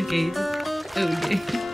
okay. Okay.